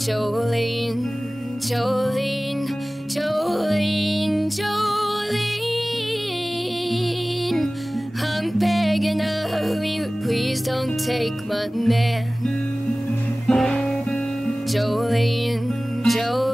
Jolene, Jolene, Jolene, Jolene. I'm begging of you, please don't take my man. Jolene, Jolene,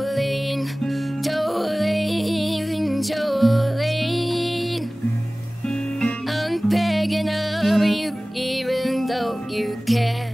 though you can.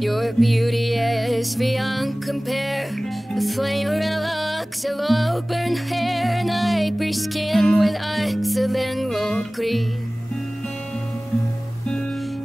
Your beauty is beyond compare. The flame of locks of auburn hair, and ivory skin with eyes excellent raw cream.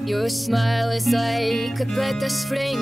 Your smile is like a breath of spring.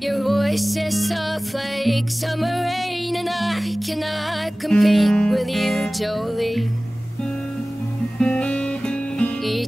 Your voice is soft like summer rain, and I cannot compete with you, Jolene.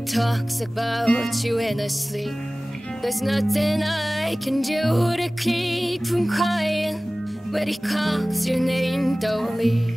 Talks about you in his sleep. There's nothing I can do to keep from crying when he calls your name, Dolly.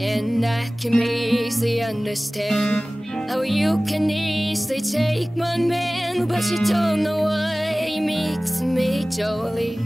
And I can easily understand how you can easily take my man, but you don't know why he makes me, Jolie.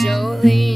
Jolene,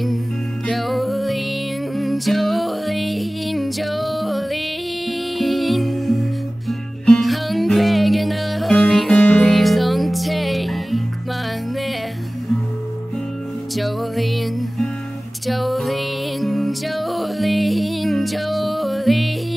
Jolene, Jolene, Jolene.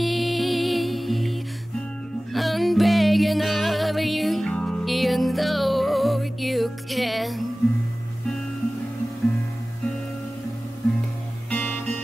I'm begging of you, even though you can.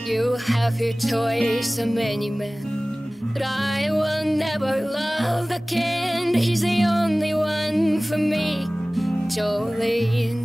You have your choice of many men, but I will never love again. He's the only one for me, Jolene.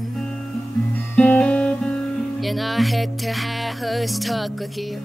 And I had to have a talk with you.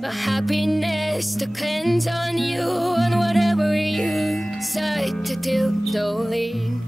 But happiness depends on you and whatever you decide to do, Jolene.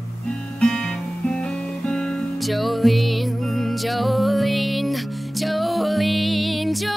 Jolene, Jolene, Jolene, Jolene.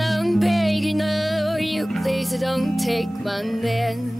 I'm begging of you, please don't take my man.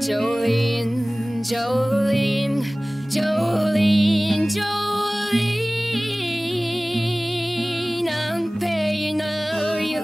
Jolene, Jolene, Jolene, Jolene. I'm begging of you,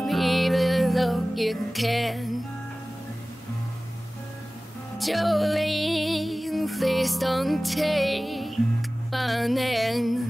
can. Jolene, please don't take my man.